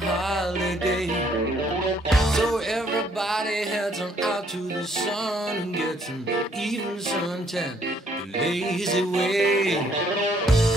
holiday. So everybody heads on out to the sun and gets an even suntan the lazy way.